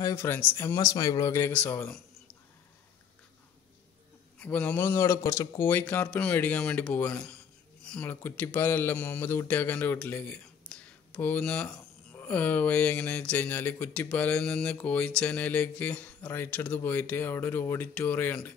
Hi friends M S my ബ്ലോഗിലേക്ക് സ്വാഗതം. അപ്പോൾ നമ്മളൊന്നും അവിടെ കുറച്ച് കോഴിക്കാർപ്പിന് മേടിക്കാൻ വേണ്ടി പോവുകയാണ്. നമ്മളെ കുറ്റിപ്പാലല്ല മുഹമ്മദ് കുട്ടിയാക്കാന്റെ വീട്ടിലേക്ക്. പോകുന്ന വഴി എങ്ങനെയാണെന്ന് വെച്ച് കഴിഞ്ഞാൽ കുറ്റിപ്പാലയിൽ നിന്ന് കോഴിച്ചേനയിലേക്ക് റൈറ്റ് എടുത്ത് പോയിട്ട് അവിടെ ഒരു ഓഡിറ്റോറിയം ഉണ്ട്.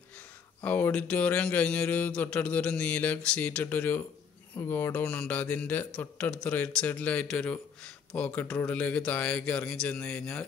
ആ ഓഡിറ്റോറിയം കഴിഞ്ഞൊരു തൊട്ടടുത്തൊരു നീല ഷീറ്റിട്ടൊരു ഗോഡൗൺ ഉണ്ട്. അതിന്റെ തൊട്ടടുത്ത് റൈറ്റ് സൈഡിലായിട്ടൊരു പോക്കറ്റ് റോഡിലേക്ക് താഴേക്ക് ഇറങ്ങി ചെന്ന് കഴിഞ്ഞാൽ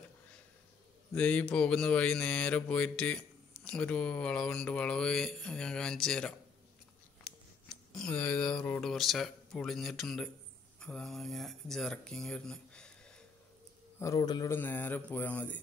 ദേ ഈ പോകുന്ന വഴി നേരെ പോയിട്ട് ഒരു വളവുണ്ട്. വളവ് ഞാൻ കാണിച്ചു തരാം. അതായത് റോഡ് കുറച്ച് പൊളിഞ്ഞിട്ടുണ്ട്. അതാണ് ഇങ്ങനെ ജർക്കിങ് വരുന്നത്. ആ റോഡിലൂടെ നേരെ പോയാൽ മതി.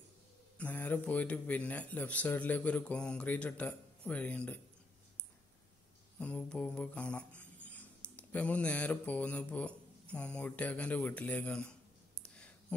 നേരെ പോയിട്ട് പിന്നെ ലെഫ്റ്റ് സൈഡിലേക്ക് ഒരു കോൺക്രീറ്റ് ഇട്ട വഴിയുണ്ട്. നമുക്ക് പോകുമ്പോൾ കാണാം. ഇപ്പം നമ്മൾ നേരെ പോകുന്നത് ഇപ്പോൾ മമ്മൂട്ടിയാക്കാന്റെ വീട്ടിലേക്കാണ്.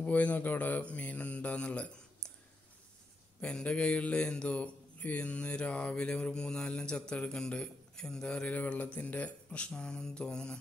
പോയി നോക്കാം അവിടെ മീനുണ്ടാന്നുള്ളത്. അപ്പം എന്റെ കയ്യിൽ എന്തോ ഇന്ന് രാവിലെ ഒരു മൂന്നാലിനും ചത്തെടുക്കുന്നുണ്ട് എന്താ അറിയില്ല വെള്ളത്തിന്റെ പ്രശ്നമാണെന്ന് തോന്നുന്നു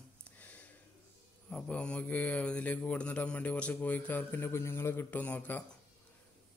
അപ്പോൾ നമുക്ക് അതിലേക്ക് കൊടുന്നിടാൻ വേണ്ടി കുറച്ച് കോഴിക്കാർപ്പിന്റെ കുഞ്ഞുങ്ങളെ കിട്ടുമോ നോക്കാം.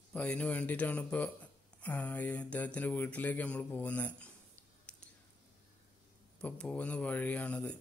അപ്പം അതിന് വേണ്ടിയിട്ടാണ് ഇപ്പോൾ ഇദ്ദേഹത്തിന്റെ വീട്ടിലേക്ക് നമ്മൾ പോകുന്നത്. ഇപ്പോൾ പോകുന്ന വഴിയാണിത്.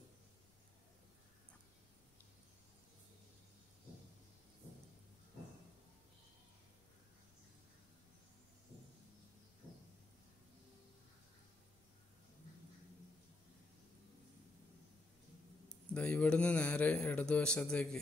ഇവിടുന്ന് നേരെ ഇടതുവശത്തേക്ക്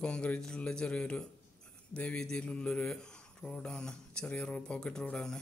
കോൺക്രീറ്റിലുള്ള ചെറിയൊരു ഇതേ വീതിയിലുള്ളൊരു റോഡാണ് ചെറിയ റോഡ് പോക്കറ്റ് റോഡാണ്.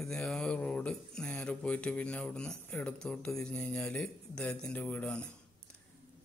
ഇതേ ആ റോഡ് നേരെ പോയിട്ട് പിന്നെ അവിടുന്ന് ഇടത്തോട്ട് തിരിഞ്ഞു കഴിഞ്ഞാൽ ഇദ്ദേഹത്തിന്റെ വീടാണ്.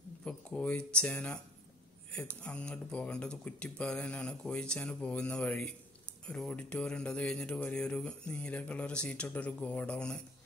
ഇപ്പോൾ കോയിച്ചേന അങ്ങോട്ട് പോകേണ്ടത് കുറ്റിപ്പാലനാണ്. കോയിച്ചേന പോകുന്ന വഴി ഒരു ഓഡിറ്റോറിയം ഉണ്ട്. അത് കഴിഞ്ഞിട്ട് വലിയൊരു നീല കളർ സീറ്റിട്ടൊരു ഗോഡൗണ്.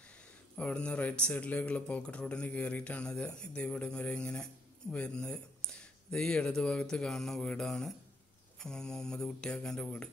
അവിടുന്ന് റൈറ്റ് സൈഡിലേക്കുള്ള പോക്കറ്റ് റോഡിന് കയറിയിട്ടാണ് ഇത് ഇത് ഇവിടെ വരെ ഇങ്ങനെ വരുന്നത്. ഇത് ഈ ഇടത് ഭാഗത്ത് കാണുന്ന വീടാണ്. നമ്മൾ മുഹമ്മദ് കുട്ടിയാക്കാന്റെ വീട്.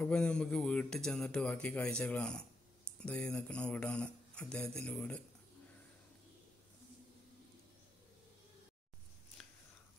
അപ്പോൾ നമുക്ക് വീട്ടിൽ ചെന്നിട്ട് ബാക്കി കാഴ്ചകളാണ്. ഇത് ഈ നിൽക്കുന്ന വീടാണ്. അദ്ദേഹത്തിന്റെ വീട്.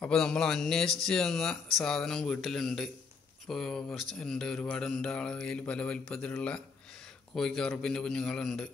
അപ്പോൾ നമ്മൾ അന്വേഷിച്ച് തന്ന സാധനം വീട്ടിലുണ്ട്. ഇപ്പോൾ ഉണ്ട് ഒരുപാടുണ്ട് ആളെ കയ്യിൽ പല വലിപ്പത്തിലുള്ള കോഴിക്കാർപ്പിന്റെ കുഞ്ഞുങ്ങളുണ്ട്.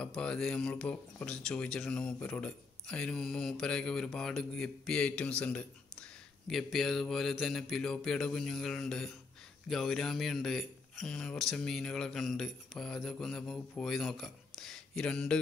അപ്പോൾ അത് നമ്മളിപ്പോൾ കുറച്ച് ചോദിച്ചിട്ടുണ്ട് മൂപ്പരോട്. അതിന് മുമ്പ് മൂപ്പരൊക്കെ ഒരുപാട് ഗപ്പി ഐറ്റംസ് ഉണ്ട്. ഗപ്പി അതുപോലെ തന്നെ പിലോപ്പിയുടെ കുഞ്ഞുങ്ങളുണ്ട് ഗൗരാമിയുണ്ട് അങ്ങനെ കുറച്ച് മീനുകളൊക്കെ ഉണ്ട്. അപ്പോൾ അതൊക്കെ ഒന്ന് നമുക്ക് പോയി നോക്കാം. ഈ രണ്ട്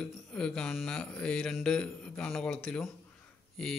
കാണുന്ന ഈ രണ്ട് കാണുന്ന കുളത്തിലും ഈ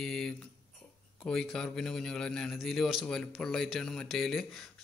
കോഴിക്കാർപ്പിന്റെ കുഞ്ഞുങ്ങൾ തന്നെയാണ്. ഇതിൽ കുറച്ച് വലുപ്പമുള്ള ഐറ്റാണ് മറ്റേതിൽ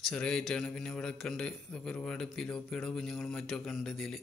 ചെറിയ ഐറ്റാണ് പിന്നെ ഇവിടെ ഒക്കെ ഉണ്ട് ഇതൊക്കെ ഒരുപാട് പിലോപ്പിയുടെ കുഞ്ഞുങ്ങളും മറ്റുമൊക്കെ ഉണ്ട് ഇതിൽ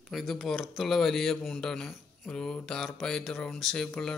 അപ്പോൾ ഇത് പുറത്തുള്ള വലിയ പൂണ്ടാണ്. ഒരു ടാർപ്പായിട്ട് റൗണ്ട് ഷേപ്പുള്ള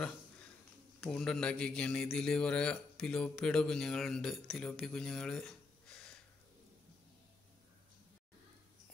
പൂണ്ട് ഉണ്ടാക്കിയിരിക്കുകയാണ് ഇതിൽ കുറേ പിലോപ്പിയുടെ കുഞ്ഞുങ്ങളുണ്ട്. തിലോപ്പി കുഞ്ഞുങ്ങൾ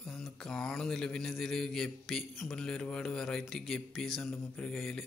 അതൊന്നും കാണുന്നില്ല. പിന്നെ ഇതിൽ ഗപ്പി അപ്പം ഒരുപാട് വെറൈറ്റി ഗപ്പീസ് ഉണ്ട് മുപ്പര് കയ്യിൽ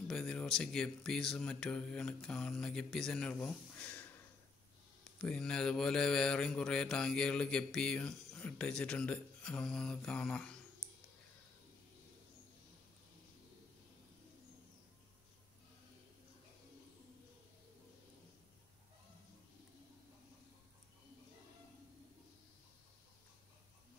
അപ്പോൾ ഇതിൽ കുറച്ച് ഗപ്പീസും മറ്റുമൊക്കെയാണ് കാണുന്നത് ഗപ്പീസ് തന്നെ ഉള്ളൂ. പിന്നെ അതുപോലെ വേറെയും കുറേ ടാങ്കികളിൽ ഗപ്പിയും ഇട്ട് വെച്ചിട്ടുണ്ട്. കാണാം.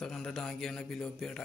നേരത്തെ കണ്ട ടാങ്കിയാണ് പിലോപ്പിയുടെ.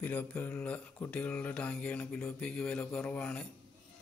പിലോപ്പിയുള്ള കുട്ടികളുടെ ടാങ്കിയാണ്. പിലോപ്പിക്ക് വില കുറവാണ്.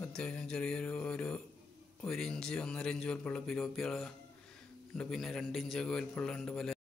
അത്യാവശ്യം ചെറിയൊരു ഒരു ഒരു ഇഞ്ച് ഒന്നര ഇഞ്ച് വലുപ്പമുള്ള പിലോപ്പികൾ ഉണ്ട് പിന്നെ രണ്ട് ഇഞ്ചൊക്കെ വലുപ്പമുള്ള ഉണ്ട് പല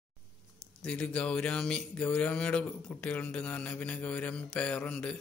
ഇതിൽ ഗൗരാമി ഗൗരാമിയുടെ കുട്ടികളുണ്ട് എന്ന് പറഞ്ഞാൽ പിന്നെ ഗൗരാമി പെയറുണ്ട്.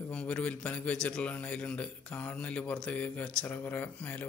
ഇപ്പം ഒരു വിൽപ്പനക്ക് വെച്ചിട്ടുള്ളതാണ് അതിലുണ്ട്. കാണുന്നില്ല പുറത്തേക്ക്. കച്ചറ കുറേ മേലെ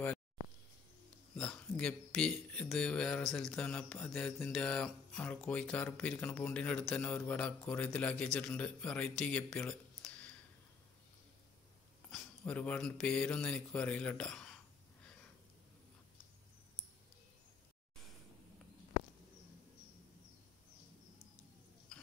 ഇതാ ഗപ്പി ഇത് വേറെ സ്ഥലത്താണ്. അദ്ദേഹത്തിന്റെ ആ കോഴിക്കാർപ്പ് ഇരിക്കുന്ന പൂണ്ടിന്റെ അടുത്ത് തന്നെ ഒരുപാട് അക്വറിയത്തിലാക്കി വെച്ചിട്ടുണ്ട് വെറൈറ്റി ഗപ്പികൾ ഒരുപാട് പേരൊന്നും എനിക്കും അറിയില്ല കേട്ടോ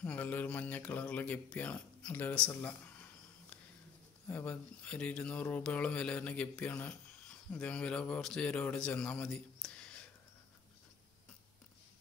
നല്ലൊരു മഞ്ഞ കളറുള്ള ഗപ്പിയാണ്. നല്ല രസമുള്ള. അപ്പം ഒരു ഇരുന്നൂറ് രൂപയോളം വില വരുന്ന ഗപ്പിയാണ്. അദ്ദേഹം വില കുറച്ച് തരും അവിടെ ചെന്നാൽ മതി.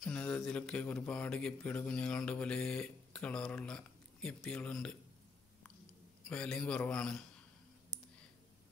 പിന്നെ ഇതിലൊക്കെ ഒരുപാട് ഗപ്പിയുടെ കുഞ്ഞുങ്ങളുണ്ട് പല കളറുള്ള ഗപ്പികളുണ്ട്. വിലയും കുറവാണ്.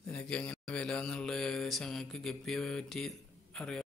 ഇതിനൊക്കെ എങ്ങനെ വില എന്നുള്ളത് ഏകദേശം ഞങ്ങൾക്ക് ഗപ്പിയെ പറ്റി അറിയാം.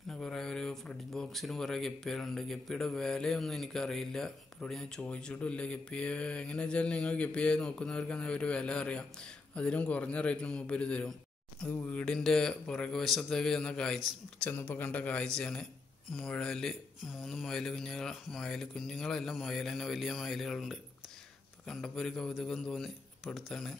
പിന്നെ കുറേ ഒരു ഫ്രിഡ്ജ് ബോക്സിലും കുറേ ഗപ്പികളുണ്ട്. ഗപ്പിയുടെ വിലയൊന്നും എനിക്കറിയില്ല. അവരോട് ഞാൻ ചോദിച്ചിട്ടുമില്ല ഗപ്പിയെ. എങ്ങനെ വെച്ചാൽ നിങ്ങൾ ഗപ്പിയെ നോക്കുന്നവർക്ക് ഒരു വില അറിയാം. അതിലും കുറഞ്ഞ റേറ്റിന് മുമ്പിൽ തരും. അത് വീടിന്റെ പുറകു വശത്തേക്ക് ചെന്ന കാഴ്ച ചെന്നപ്പോൾ കണ്ട കാഴ്ചയാണ്. മുഴൽ മൂന്ന് മുയൽ കുഞ്ഞുങ്ങൾ മുയൽ കുഞ്ഞുങ്ങളല്ല മുയൽ തന്നെ വലിയ മുയലുകളുണ്ട്. അപ്പോൾ കണ്ടപ്പോൾ ഒരു കൗതുകം തോന്നി ഇപ്പോൾ അടുത്താണ്.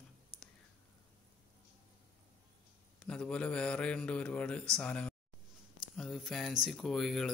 പിന്നെ അതുപോലെ വേറെ ഉണ്ട് ഒരുപാട് സാധനങ്ങൾ. അത് ഫാൻസി കോഴികൾ.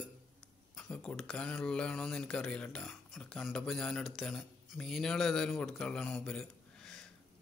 അപ്പം കൊടുക്കാനുള്ളതാണോ എന്ന് എനിക്കറിയില്ല കേട്ടോ അവിടെ കണ്ടപ്പോൾ ഞാൻ എടുത്താണ്. മീനുകൾ ഏതായാലും കൊടുക്കാനുള്ളതാണ് മൂപ്പര്.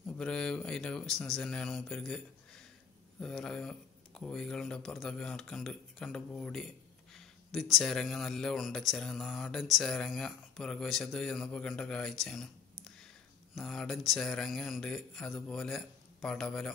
മൂപ്പര് അതിന്റെ ബിസിനസ് തന്നെയാണ് മൂപ്പർക്ക് വേറെ കോഴികളുണ്ട് അപ്പുറത്തൊക്കെ നടക്കുന്നുണ്ട് കണ്ടപ്പോൾ ഓടി. ഇത് ചിരങ്ങ നല്ല ഉണ്ടച്ചിരങ്ങ നാടൻ ചിരങ്ങ പുറകുവശത്ത് ചെന്നപ്പോൾ കണ്ട കാഴ്ചയാണ്. നാടൻ ചിരങ്ങ ഉണ്ട്. അതുപോലെ പടവലം.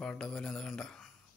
പടവലം അത് കണ്ട.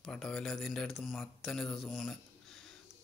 പടവലം അതിന്റെ അടുത്ത് മത്തൻ ഇത് തൂണ്.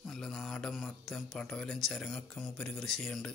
നല്ല നാടൻ മത്തൻ പടവലം ചിരങ്ങൊക്കെ മൂപ്പര് കൃഷി ചെയ്യുന്നുണ്ട്.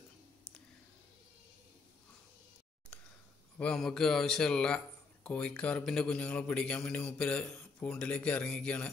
അപ്പോൾ നമുക്ക് ആവശ്യമുള്ള കോഴിക്കാർപ്പിന്റെ കുഞ്ഞുങ്ങളെ പിടിക്കാൻ വേണ്ടി മൂപ്പര് പൂണ്ടിലേക്ക് ഇറങ്ങിക്കുകയാണ്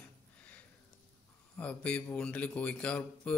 അപ്പോൾ ഈ പൂണ്ടിൽ കോഴിക്കാർപ്പ്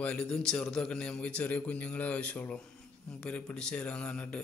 വലുതും ചെറുതൊക്കെ ഉണ്ടെങ്കിൽ നമുക്ക് ചെറിയ കുഞ്ഞുങ്ങളെ ആവശ്യമുള്ളൂ. മൂപ്പര് പിടിച്ചു തരാമെന്ന് പറഞ്ഞിട്ട്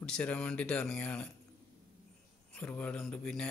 പിടിച്ചു തരാൻ വേണ്ടിയിട്ട് ഇറങ്ങിയാണ് ഒരുപാടുണ്ട്. പിന്നെ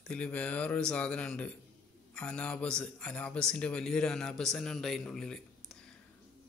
ഇതിൽ വേറൊരു സാധനമുണ്ട്. അനാബസ്. അനാബസിന്റെ വലിയൊരു അനാബസ് തന്നെ ഉണ്ട് അതിന്റെ ഉള്ളിൽ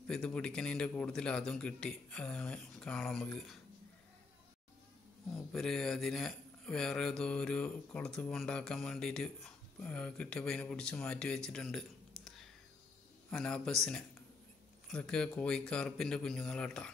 അപ്പോൾ ഇത് പിടിക്കുന്നതിന്റെ കൂടുതൽ അതും കിട്ടി. അതാണ് കാണാം നമുക്ക്. മൂപ്പര് അതിനെ വേറെ ഏതോ ഒരു കുളത്ത് കൊണ്ടാക്കാൻ വേണ്ടിയിട്ട് കിട്ടിയപ്പോൾ അതിനെ പിടിച്ച് മാറ്റി വെച്ചിട്ടുണ്ട്. അനാബസിനെ അതൊക്കെ കോഴിക്കാർപ്പിന്റെ കുഞ്ഞുങ്ങളാട്ടാ.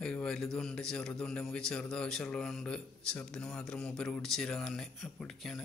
അതിൽ വലുതുണ്ട് ചെറുതുണ്ട്. നമുക്ക് ചെറുത് ആവശ്യമുള്ളതുകൊണ്ട് ചെറുതിന് മാത്രം മൂപ്പര് പിടിച്ചു തരാൻ തന്നെ പിടിക്കാണ്.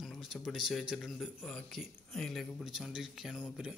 കുറച്ച് പിടിച്ചു വെച്ചിട്ടുണ്ട്. ബാക്കി അതിലേക്ക് പിടിച്ചുകൊണ്ടിരിക്കുകയാണ് മൂപ്പര്.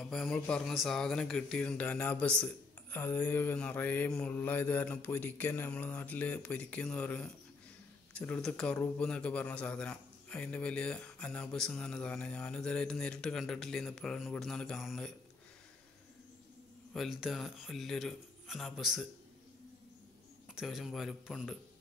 അപ്പോൾ നമ്മൾ പറഞ്ഞ സാധനം കിട്ടിയിട്ടുണ്ട് അനാബസ്. അത് നിറയെ മുള്ള ഇത് കാരണം പൊരിക്കാൻ നമ്മളെ നാട്ടിൽ പൊരിക്കെന്ന് പറയും. ചിലയിടത്ത് കറുപ്പ് എന്നൊക്കെ പറഞ്ഞ സാധനം. അതിന്റെ വലിയ അനാബസ് എന്ന് പറഞ്ഞ സാധനം. ഞാനും നേരിട്ട് കണ്ടിട്ടില്ല ഇന്നിപ്പോഴാണ് ഇവിടെ നിന്നാണ് കാണുന്നത്. വലുതാണ് വലിയൊരു അനാബസ്. അത്യാവശ്യം വലുപ്പമുണ്ട്.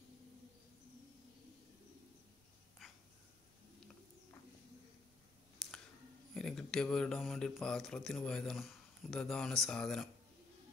ഇതിന് കിട്ടിയപ്പോൾ ഇടാൻ വേണ്ടി പാത്രത്തിന് പോയതാണ്. ഇതാണ് സാധനം.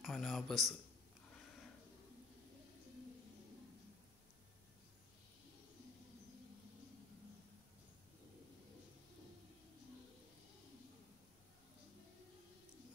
അനാബസ്.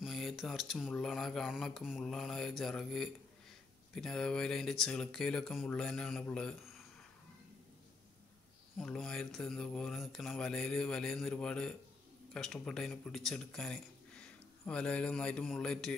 മേത്ത് നിറച്ച് മുള്ളാണ്. ആ കാണണൊക്കെ മുള്ളാണ്. ആ ചിറക്. പിന്നെ അതേപോലെ അതിന്റെ ചെളുക്കയിലൊക്കെ മുള്ള തന്നെയാണ് ഉള്ളത്. മുള്ളുമായിട്ട് എന്തോ പോലെ നിൽക്കണം. വലയിൽ വലയിൽ നിന്ന് ഒരുപാട് കഷ്ടപ്പെട്ട് അതിനെ പിടിച്ചെടുക്കാൻ. വലയിൽ നന്നായിട്ട് മുള്ളേറ്റ്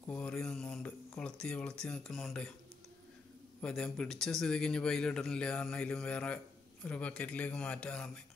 കോറി നിന്നുകൊണ്ട് കൊളത്തി വളർത്തി നിൽക്കുന്നുണ്ട്. അപ്പോൾ അദ്ദേഹം പിടിച്ച സ്ഥിതിക്ക് ഇനി അതിലിടണില്ല കാരണം അതിലും വേറെ ഒരു ബക്കറ്റിലേക്ക് മാറ്റാന്ന് പറഞ്ഞു.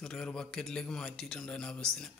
ചെറിയൊരു ബക്കറ്റിലേക്ക് മാറ്റിയിട്ടുണ്ട് അനാബസിനെ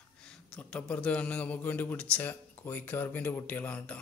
തൊട്ടപ്പുറത്ത് കണ്ണ് നമുക്ക് വേണ്ടി പിടിച്ച കോയിക്കാർപ്പിന്റെ കുട്ടികളാണ് കേട്ടോ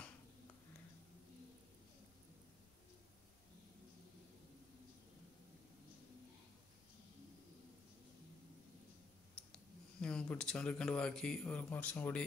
ഞാൻ പിടിച്ചുകൊണ്ടിരിക്കേണ്ട ബാക്കി ഒരു കുറച്ചും കൂടി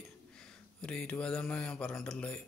ഒരു ഇരുപതെണ്ണം ഞാൻ പറഞ്ഞിട്ടുള്ളത്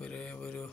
ഒരു ഒരു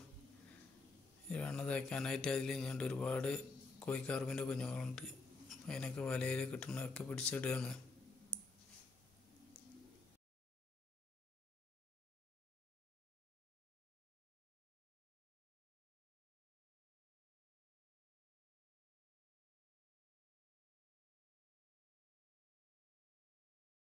എണ്ണ തേക്കാനായിട്ട് അതിൽ ഞാൻ ഒരുപാട് കോയിക്കാർപ്പിന്റെ കുഞ്ഞുങ്ങളുണ്ട്. അതിനൊക്കെ വലയിൽ കിട്ടുന്നതൊക്കെ പിടിച്ചിടുകയാണ്.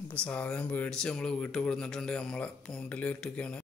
അപ്പോൾ സാധനം മേടിച്ച് നമ്മൾ വീട്ടിൽ കൊടുത്തിട്ടുണ്ട് നമ്മളെ പൂണ്ടിൽ ഇട്ടൊക്കെയാണ്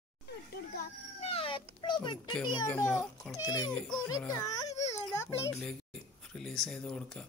നമുക്ക് നമ്മളെ കുളത്തിലേക്ക് നമ്മളെ പൂണ്ടിലേക്ക് റിലീസ് ചെയ്ത് കൊടുക്കുക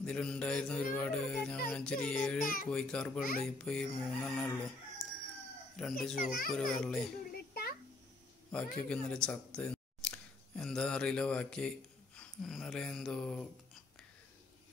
ഇതിലുണ്ടായിരുന്ന ഒരുപാട് ഞാൻ അഞ്ചൊരു ഏഴ് കോഴിക്കാർപ്പുണ്ട് ഇപ്പോൾ ഈ മൂന്നെണ്ണേ ഉള്ളൂ. രണ്ട് ചുവപ്പ് ഒരു വെള്ളയും. ബാക്കിയൊക്കെ ഇന്നലെ ചത്ത്. എന്താ അറിയില്ല. ബാക്കി എന്തോ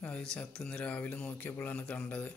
അത് ചത്ത് ഇന്ന് രാവിലെ നോക്കിയപ്പോഴാണ് കണ്ടത്.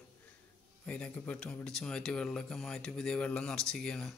അതിനൊക്കെ പെട്ടെന്ന് പിടിച്ച് മാറ്റി വെള്ളമൊക്കെ മാറ്റി പുതിയ വെള്ളം നിറച്ചിരിക്കുകയാണ്.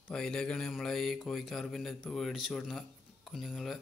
അപ്പോൾ അതിലേക്കാണ് നമ്മളെ ഈ കോഴിക്കാർപ്പിന്റെ ഇപ്പോൾ മേടിച്ചു വിടുന്ന കുഞ്ഞുങ്ങളെ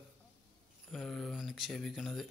നിക്ഷേപിക്കുന്നത്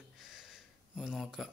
നോക്കാം.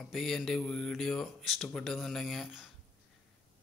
അപ്പോൾ ഈ എന്റെ വീഡിയോ ഇഷ്ടപ്പെട്ടെന്നുണ്ടെങ്കിൽ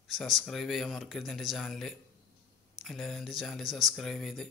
സബ്സ്ക്രൈബ് ചെയ്യാൻ മറക്കരുത് എന്റെ ചാനൽ എല്ലാവരും എന്റെ ചാനൽ സബ്സ്ക്രൈബ് ചെയ്ത്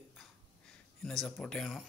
എന്നെ സപ്പോർട്ട് ചെയ്യണം.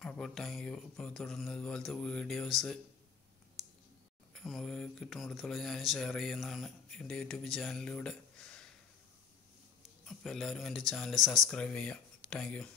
അപ്പോൾ താങ്ക് യു അപ്പോൾ തുടർന്ന് ഇതുപോലത്തെ വീഡിയോസ് നമുക്ക് കിട്ടുന്നിടത്തോളം ഞാൻ ഷെയർ ചെയ്യുന്നതാണ് എന്റെ യൂട്യൂബ് ചാനലിലൂടെ അപ്പോൾ എല്ലാവരും എന്റെ ചാനൽ സബ്സ്ക്രൈബ് ചെയ്യാം. താങ്ക്